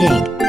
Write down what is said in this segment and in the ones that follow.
Pig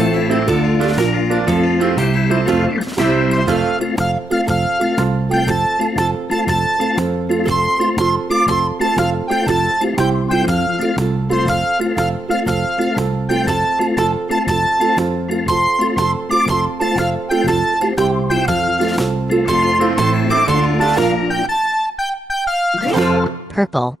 Purple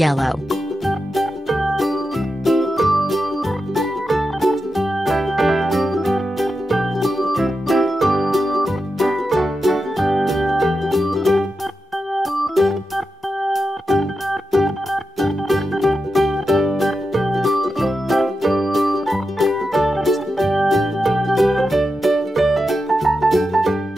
Yellow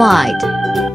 White